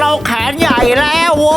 เราแขนใหญ่แล้วโว้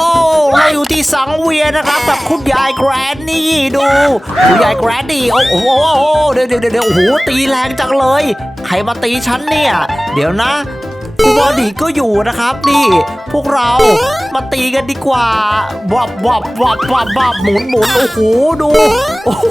เราอยู่ที่สังเวียนนะครับกับคุณยายแกรนนี่ดูคุณยายแกรนนี่โอ้โหเดี๋ยวเดี๋ยวเดี๋ยวโอ้โหตีแรงจังเลย ใครมาตีฉันเนี่ย เดี๋ยวนะคุณบอดีก็อยู่นะครับนี่ พวกเรามาตีกันดีกว่าวับวับวับวับวับหมุนหมุนโอ้โหดูโอ้โห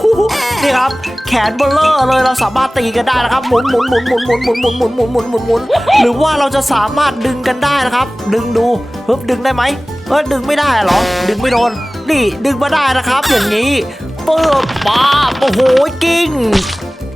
นี่ครับ แขนเบลเลอร์เลยเราสามารถตีกันได้นะครับหมุนหมุนหมุนหมุนหมุนหมุนหมุนหมุนหมุนหมุนหมุนหมุนหรือว่าเราจะสามารถดึงกันได้นะครับ ดึงดูปึ๊บดึงได้ไหมเออดึงไม่ได้เหรอ ดึงไม่โดนนี่ดึงมาได้นะครับ อย่างนี้เปึ๊บป้าโอ้โหกิ้ง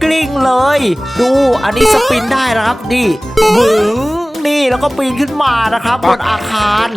กลิ้งเลย ดูอันนี้สปินได้นะครับนี่บึง นี่แล้วก็ปีนขึ้นมานะครับบนอาคาร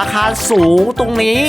อาคารสูงตรงนี้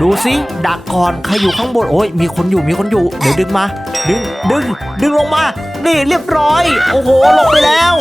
ดูสิดักก่อนใครอยู่ข้างบนโอ้ยมีคนอยู่มีคนอยู่เดี๋ยวดึงมา ดึงดึงดึงลงมา นี่เรียบร้อย โอ้โหลงไปแล้ว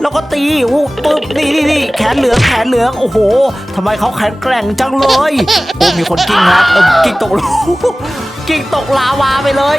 แล้วก็ตีโอ้ปึ๊บนี่นี่นี่แขนเหลืองแขนเหลืองโอ้โหทำไมเขาแข็งแกร่งจังเลยโอ้มีคนกิ้งครับเออกิ้งตกกิ้งตกลาวาไปเลย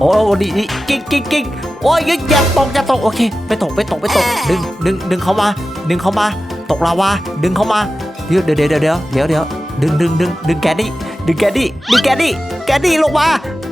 โอ้ดีดีกิ๊กกิ๊กกิ๊ก โอ้ยอย่าตกอย่าตกโอเคไม่ตกไม่ตกไม่ตกดึงดึงดึงเขามา ดึงเขามา ตกลาวาดึงเขามาเดี๋ยวเดี๋ยวเดี๋ยวเดี๋ยวเดี๋ยวเดี๋ยวดึงดึงดึงดึงแกดี้ดึงแกดี้ดึงแกดี้แกดี้ลงมา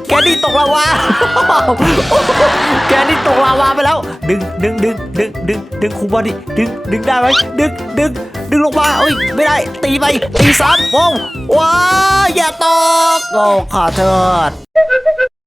แกดี้ตกลาวาแกดี้ตกลาวาไปแล้ว ดึงดึงดึงดึงดึงดึงคูบอดี้ดึงดึงได้ไหมดึงดึงดึงลงมาเอ้ยไม่ได้ตีไปตีซ้ำโอ้ว้าอย่าตกโอ้ขอโทษ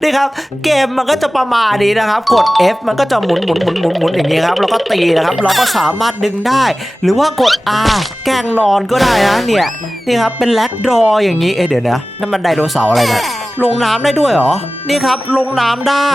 นี่ครับเกมมันก็จะประมาณนี้นะครับ กด F มันก็จะหมุนหมุนหมุนหมุนหมุนอย่างนี้ครับแล้วก็ตีนะครับ เราก็สามารถดึงได้ หรือว่ากด R แกล้งนอนก็ได้นะเนี่ยนี่ครับเป็นแลกดรออย่างนี้เอ๊ะเดี๋ยวนะนั่นมันไดโนเสาร์อะไรเนะ ลงน้ำได้ด้วยเหรอ นี่ครับลงน้ำได้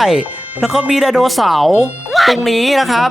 แล้วก็มีไดโนเสาร์ตรงนี้นะครับ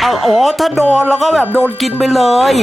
เอาอ๋อถ้าโดนแล้วก็แบบโดนกินไปเลย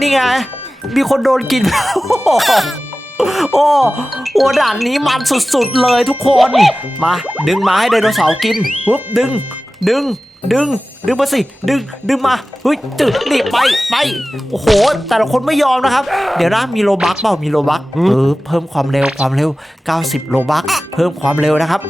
นี่ไง มีคนโดนกิน โอ้โอ้ด่านนี้มันสุดๆเลยทุกคน มา ดึงมาให้ไดโนเสาร์กินปุ๊บดึง ดึง ดึง ดึงมาสิ ดึง ดึงมาเฮ้ยตึกนี่ไป ไป โอ้โห แต่ละคนไม่ยอมนะครับ เดี๋ยวนะ มีโลบักเปล่า มีโลบักเออ เพิ่มความเร็ว ความเร็ว 90 โลบัก เพิ่มความเร็วนะครับ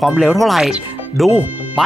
ความเร็วเท่าไหร่ ดู ไป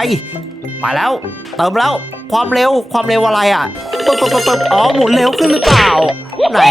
ไปแล้ว เติมแล้ว ความเร็ว ความเร็วอะไรอะปึ๊บปึ๊บปึ๊บปึ๊บอ๋อ หมุนเร็วขึ้นหรือเปล่า ไหน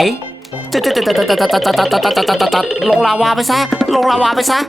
จะจะจะจะจะจะจะจะจะจะจะจะจะลงลาวาไปซะ ลงลาวาไปซะ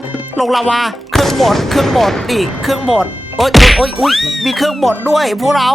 ลงลาวา เครื่องบดเครื่องบดนี่เครื่องบดโอ๊ยโอ๊ยอุ้ยมีเครื่องบดด้วย พวกเรา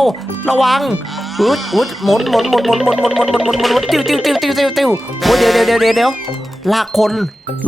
ระวังอุดอุดหมุนหมุนหมุนหมุนหมุนหมุนหมุนหมุนหมุนหมุนหมุนติ้วติ้วติ้วติ้วติ้วติ้วโอ้ยเดี๋ยวเดี๋ยวเดี๋ยวเดี๋ยวลากคน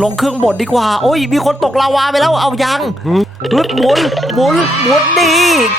ลงเครื่องบดดีกว่าโอ้ยมีคนตกลาวาไปแล้วเอายังฮึดหมุนหมุนหมุนดี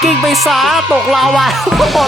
กิ้งไปซะตกลาวา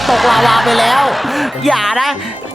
ตกลาวาไปแล้ว อย่านะ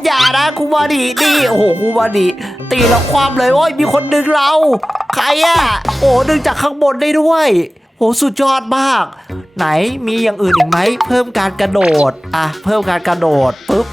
อย่านะครูบอดีดีโอ้โหครูบอดีตีแล้วความเลยโอ้ยมีคนดึงเรา ใครอะโอ้ดึงจากข้างบนได้ด้วย โหสุดยอดมาก ไหนมีอย่างอื่นอีกไหมเพิ่มการกระโดดอะเพิ่มการกระโดดปุ๊บ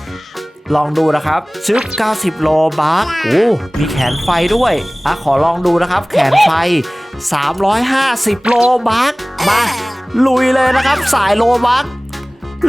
ลองดูนะครับชึบ90 โลบัคโอ้มีแขนไฟด้วยอะขอลองดูนะครับ แขนไฟ 350 โลบัคมาลุยเลยนะครับ สายโลบัค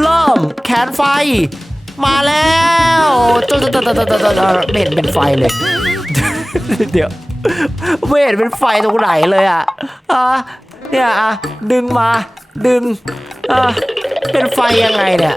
เริ่มแขนไฟ มาแล้วตุ๊ดตุ๊ดตุ๊ดตุ๊ดตุ๊ดเห็นเป็นไฟเลย เดี๋ยวเห็นเป็นไฟตรงไหนเลยอะอะ เนี่ยอะดึงมาดึงอะเป็นไฟยังไงเนี่ย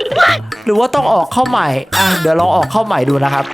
หรือว่าต้องออกเข้าใหม่อะเดี๋ยวลองออกเข้าใหม่ดูนะครับ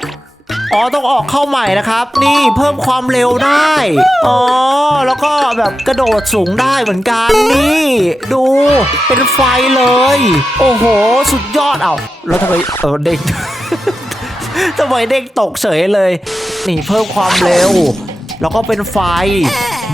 อ๋อต้องออกเข้าใหม่นะครับ นี่เพิ่มความเร็วได้อ๋อแล้วก็แบบกระโดดสูงได้เหมือนกันนี่ ดูเป็นไฟเลย โอ้โห สุดยอดเอ้าแล้วทำไมเออเด้งทำไมเด้งตกเฉยเลย นี่เพิ่มความเร็ว แล้วก็เป็นไฟ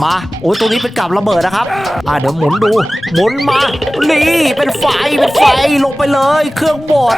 มาโอ้ยตรงนี้เป็นกับระเบิดนะครับ อ่าเดี๋ยวหมุนดู หมุนมานี่เป็นไฟเป็นไฟลงไปเลย เครื่องบด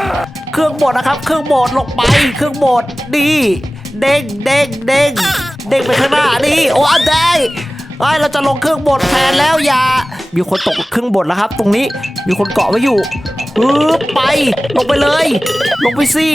เครื่องบดนะครับ เครื่องบดลงไปเครื่องบดดีเด้งเด้งเด้งเด้งไปข้างหน้าดีโอ้ได้ไอ้เราจะลงเครื่องบดแทนแล้วอย่ามีคนตกเครื่องบดแล้วครับ ตรงนี้มีคนเกาะไว้อยู่ปึ๊บไปลงไปเลย ลงไปสิ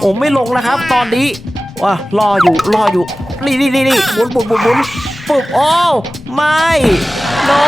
โอ้ไม่ลงนะครับ ตอนนี้ว่ารออยู่รออยู่นี่นี่นี่นี่หมุนหมุนหมุนหมุน ปุ๊บโอ้ไม่ no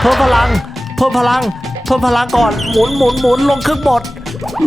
เพิ่มพลัง เพิ่มพลัง เพิ่มพลังก่อน หมุนหมุนหมุนลงเครื่องบด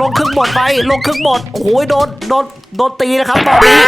ลงเครื่องบดไป ลงเครื่องบดโอ้โหโดน โดน โดนตีนะครับตอนนี้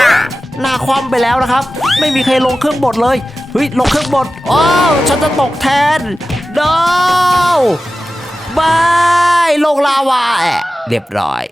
หน้าคว่ำไปแล้วนะครับ ไม่มีใครลงเครื่องบดเลยเฮ้ยลงเครื่องบดอ้าวฉันจะตกแทน no บายลงลาวาแอเรียบร้อย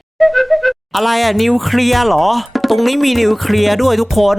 อะไรอะนิวเคลียร์เหรอ ตรงนี้มีนิวเคลียร์ด้วยทุกคน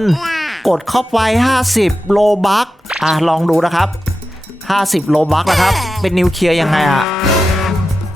กดเข้าไป 50 โลบัคอะลองดูนะครับ 50 โลบัคนะครับ เป็นนิวเคลียร์ยังไงอะ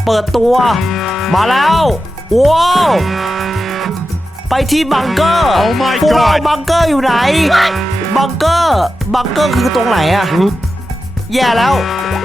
เปิดตัว มาแล้วว้าวไปที่บังเกอร์ Oh my พวกเรา God บังเกอร์อยู่ไหน บังเกอร์ บังเกอร์คือตรงไหนอะแย่แล้ว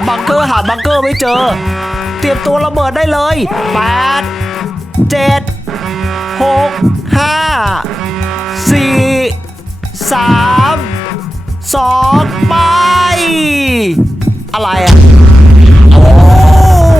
บังเกอร์หาบังเกอร์ไม่เจอ เตรียมตัวระเบิดได้เลย 8 7 6 5 4 3 2ไป อะไรอะโอ้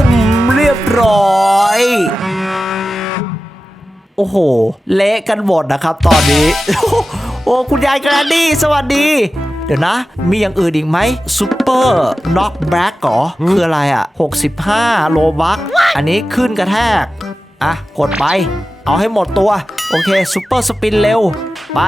มเรียบร้อย โอ้โห เละกันหมดนะครับตอนนี้ โอ้ คุณยายแกรนดี้สวัสดี เดี๋ยวนะ มีอย่างอื่นอีกไหมซูเปอร์น็อกแบ็กเหรอ คืออะไรอะ65 โลบัก อันนี้ขึ้นกระแทก อะ กดไป เอาให้หมดตัว โอเคซูเปอร์สปินเร็ว ไป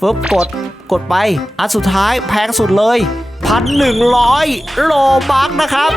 ฟึบกดกดไป อันสุดท้ายแพงสุดเลยพันหนึ่งร้อยโลบักนะครับ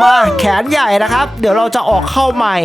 มาแขนใหญ่นะครับ เดี๋ยวเราจะออกเข้าใหม่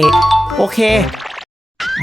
โอเค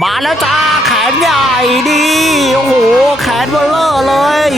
มาแล้วจ้าแขนใหญ่ดีโอ้โหแขนเบลเลอร์เลย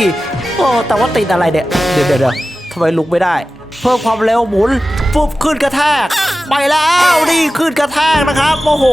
โอ้แต่ว่าติดอะไรเนี่ยเดี๋ยวเดี๋ยวเดี๋ยวทำไมลุกไม่ได้ เพิ่มความเร็วหมุนปุ๊บขึ้นกระแทก ไปแล้วนี่ขึ้นกระแทกนะครับโอ้โห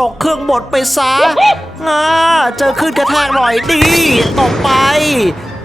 ตกเครื่องบดไปซะอ่าเจอขึ้นกระแทกหน่อยดีตกไป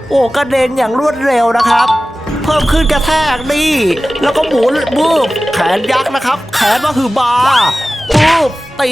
โอ้กระเด็นอย่างรวดเร็วนะครับ เพิ่มขึ้นกระแทกดีแล้วก็หมุนบูบแขนยักษ์นะครับ แขนมาคือบาปุ๊บตี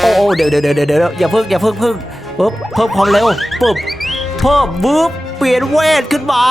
โอ้โอเดี๋ยวเดี๋ยวเดี๋ยวเดี๋ยวอย่าเพิ่งอย่าเพิ่งเพิ่งปุ๊บเพิ่มความเร็วปุ๊บเพิ่มบูบเปลี่ยนเวทขึ้นมา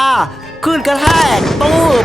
ขึ้นกระแทกปุ๊บ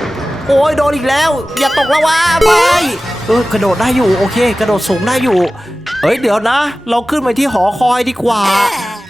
โอ้ยโดนอีกแล้ว อย่าตกละว่าไป เออกระโดดได้อยู่โอเค กระโดดสูงได้อยู่ เอ้ยเดี๋ยวนะ เราขึ้นไปที่หอคอยดีกว่า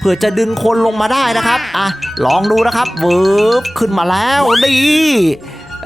เพื่อจะดึงคนลงมาได้นะครับอะลองดูนะครับวืบขึ้นมาแล้วดี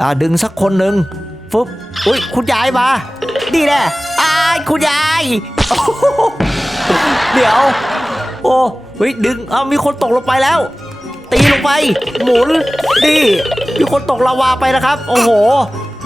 อะดึงสักคนหนึ่งฟึบอุ้ยคุณยายมาดีแน่อ้ายคุณยายเดี๋ยว โอ้เฮ้ยดึงเอามีคนตกลงไปแล้ว ตีลงไป หมุนดีมีคนตกลาวาไปนะครับ โอ้โห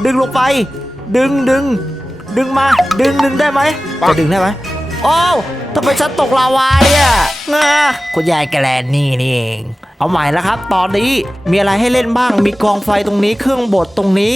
ดึงลงไป ดึงดึง ดึงมา ดึงดึงได้ไหมจะดึงได้ไหมโอ้าวทำไมฉันตกลาวาเนี่ยงาคุณยายแกลนนี่นี่เองเอาใหม่แล้วครับ ตอนนี้มีอะไรให้เล่นบ้าง มีกองไฟตรงนี้ เครื่องบดตรงนี้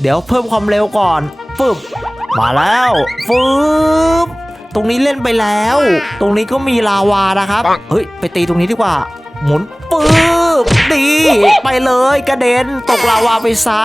เดี๋ยวเพิ่มความเร็วก่อน ฟึบ มาแล้ว ฟึบ ตรงนี้เล่นไปแล้ว ตรงนี้ก็มีลาวานะครับ เฮ้ย ไปตีตรงนี้ดีกว่า หมุนปึ๊บ ดี ไปเลยกระเด็น ตกลาวาไปซะ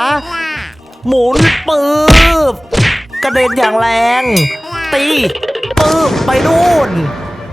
หมุนปืบ กระเด็นอย่างแรง ตีปืบไปนู่น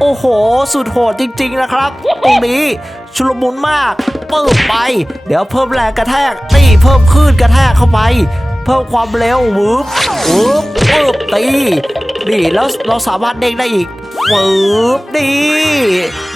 โอ้โห สุดโหดจริง ๆ นะครับ ตรงนี้ชุลมุนมากปืบไป เดี๋ยวเพิ่มแรงกระแทกตีเพิ่มคลื่นกระแทกเข้าไป เพิ่มความเร็ววืบวืบปืบตีนี่แล้วเราสามารถเด้งได้อีกวืบดี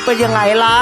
เป็นยังไงล่ะ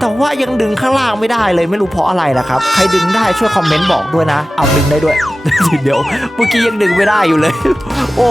แต่ว่ายังดึงข้างล่างไม่ได้เลยไม่รู้เพราะอะไรนะครับใครดึงได้ช่วยคอมเมนต์บอกด้วยนะ เอาดึงได้ด้วย เดี๋ยวเมื่อกี้ยังดึงไม่ได้อยู่เลย โอ้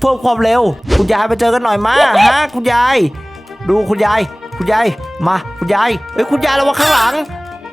เพิ่มความเร็ว คุณยายไปเจอกันหน่อยมาฮะคุณยาย ดูคุณยาย คุณยายมาคุณยายเอ้ยคุณยายระวังข้างหลัง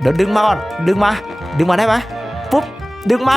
เดี๋ยวดึงมาก่อนดึงมา ดึงมาได้ไหมปุ๊บดึงมา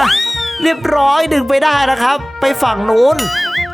เรียบร้อยดึงไปได้นะครับ ไปฝั่งนู้น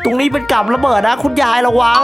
ตรงนี้เป็นกับระเบิดนะ คุณยายระวัง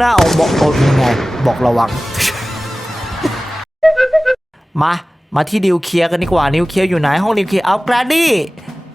น่าเอาบอกโอ้ยังไงบอกระวัง มา มาที่นิวเคลียร์กันดีกว่านิวเคลียร์อยู่ไหนห้องนิวเคลียร์เอาแกรนดี้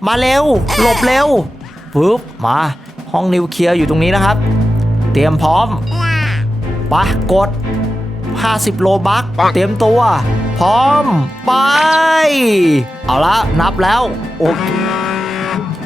มาเร็วหลบเร็วปึ๊บมาห้องนิวเคลียร์อยู่ตรงนี้นะครับ เตรียมพร้อมไปะกด 50 โลบักเตรียมตัว พร้อมไป เอาละนับแล้วโอ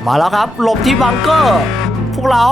มาแล้วครับหลบที่บังเกอร์ พวกเรา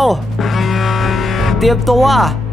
เตรียมตัว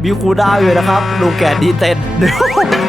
มีครูดาวอยู่นะครับดูแกนดีเต้น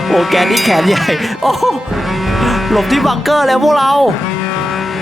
โอ้แกนนี่แขนใหญ่ โอ้หลบที่บังเกอร์แล้วพวกเรา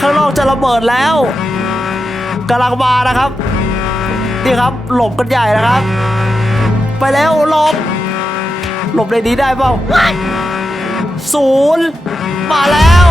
ข้างนอกจะระเบิดแล้วกำลังมานะครับ นี่ครับหลบกันใหญ่นะครับ ไปแล้วหลบ หลบในนี้ได้เปล่าศูนย์มาแล้ว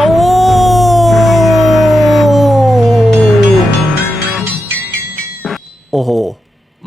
ตู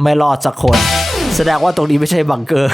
ไม่รอดสักคน แสดงว่าตรงนี้ไม่ใช่บังเกอร์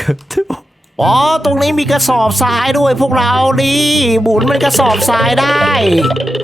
อ๋อ ตรงนี้มีกระสอบทรายด้วยพวกเราดิบุนมันกระสอบทรายได้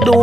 ดู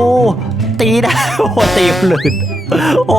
ตีได้โอ้ตีหลุดโอ้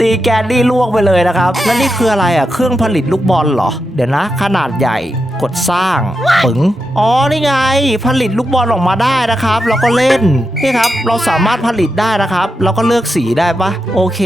ตีแกนนี่ล่วงไปเลยนะครับ แล้วนี่คืออะไรอะ เครื่องผลิตลูกบอลเหรอ เดี๋ยวนะ ขนาดใหญ่ กดสร้างปึ๋งอ๋อนี่ไง ผลิตลูกบอลออกมาได้นะครับแล้วก็เล่นนี่ครับเราสามารถผลิตได้นะครับแล้วก็เลือกสีได้ปะโอเค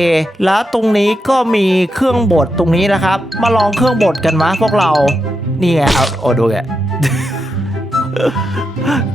แล้วตรงนี้ก็มีเครื่องบดตรงนี้นะครับ มาลองเครื่องบดกันมะพวกเรานี่ไงเอาโอ้ดูไง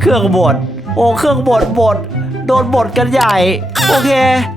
เครื่องบดโอ้เครื่องบดบดโดนบดกันใหญ่ โอเค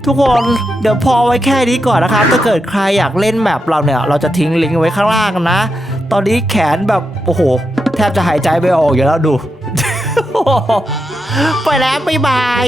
ทุกคนเดี๋ยวพอไว้แค่นี้ก่อนนะครับ ถ้าเกิดใครอยากเล่นแมปเราเนี่ย เราจะทิ้งลิงก์ไว้ข้างล่างนะ ตอนนี้แขนแบบโอ้โห แทบจะหายใจไม่ออกอยู่แล้วดู ไปแล้วบ๊ายบาย